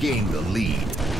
gained the lead.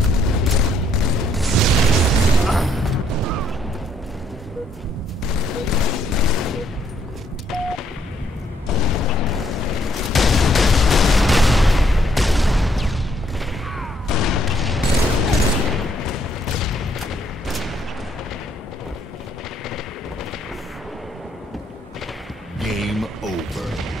Game over.